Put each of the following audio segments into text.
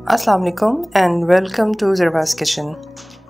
अस्सलाम वालेकुम and welcome to Jarbaz kitchen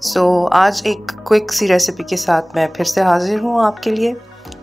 so आज एक क्विक सी रेसिपी के साथ मैं फिर से हाज़िर हूँ आपके लिए।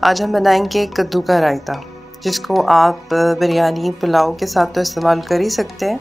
आज हम बनाएँगे कद्दू का रायता, जिसको आप बिरयानी, पुलाव के साथ तो इस्तेमाल कर ही सकते हैं।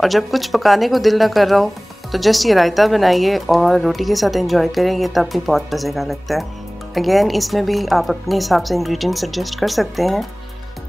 और जब कुछ पकाने को दिल ना कर रहा हो तो जस्ट ये रायता बनाइए और रोटी के साथ इंजॉय करेंगे तब भी बहुत मज़े का लगता है। अगेन इसमें भी आप अपने हिसाब से इंग्रेडिएंट्स एडजस्ट कर सकते हैं,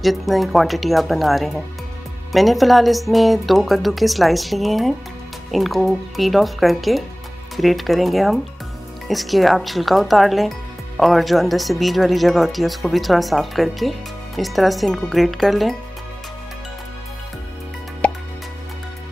जितनी क्वांटिटी आप बना रहे हैं। मैंने फ़िलहाल इसमें दो कद्दू के स्लाइस लिए हैं। इनको पील ऑफ़ करके ग्रेट करेंगे हम। इसके आप छिलका उतार लें और जो अंदर से बीज वाली जगह होती है उसको भी थोड़ा साफ़ करके इस तरह से इनको ग्रेट कर लें।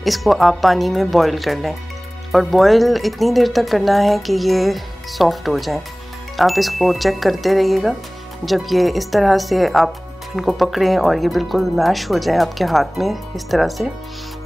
इसको आप पानी में बॉईल कर लें। और बॉईल इतनी देर तक करना है कि ये सॉफ्ट हो जाए। आप इसको चेक करते रहिएगा। जब ये इस तरह से आप इनको पकड़ें और ये बिल्कुल मैश हो जाए आपके हाथ में इस तरह से।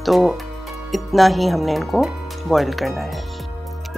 तो इतना ही हमने इनको बॉईल करना है।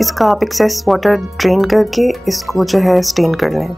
इसका आप एक्सेस वाटर ड्रेन करके इसको जो है स्टेन कर लें।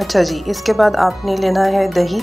अच्छा जी, इसके बाद आपने लेना है दही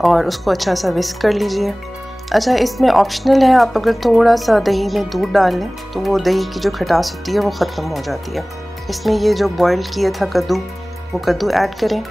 और उसको अच्छा सा विस्क कर लीजिए। अच्छा इसमें ऑप्शनल है, आप अगर थोड़ा सा दही में दूध डाल लें तो वो दही की जो खटास होती है, वो ख़त्म हो जाती है। इसमें ये जो बॉईल किया था कद्दू, वो कद्दू ऐड करें।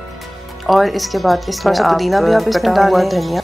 और इसके बाद इसमें पुदीना भी आप इसमें डालें। धनिया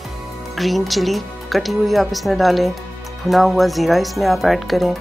ग्रीन चिली कटी हुई आप इसमें डालें भुना हुआ ज़ीरा इसमें आप ऐड करें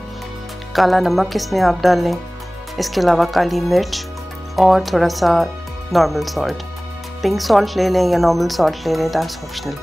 काला नमक इसमें आप डाल लें इसके अलावा काली मिर्च और थोड़ा सा नॉर्मल सॉल्ट पिंक सॉल्ट ले लें या नॉर्मल सॉल्ट ले लें दैट्स ऑप्शनल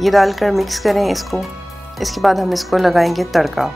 ये डालकर मिक्स करें इसको। इसके बाद हम इसको लगाएँगे तड़का।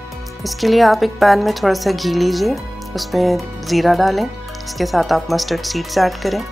इसके लिए आप एक पैन में थोड़ा सा घी लीजिए उसमें ज़ीरा डालें। इसके साथ आप मस्टर्ड सीड्स ऐड करें।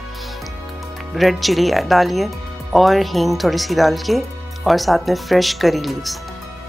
रेड चिली डालिए और हींग थोड़ी सी डाल के और साथ में फ्रेश करी लीव्स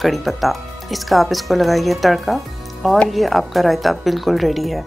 कड़ी पत्ता। इसका आप इसको लगाइए तड़का और ये आपका रायता बिल्कुल रेडी है।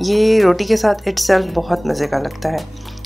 ये रोटी के साथ इट्स बहुत मज़े का लगता है।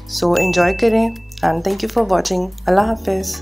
सो so, इन्जॉय करें and thank you for watching अल्लाह हाफिज़।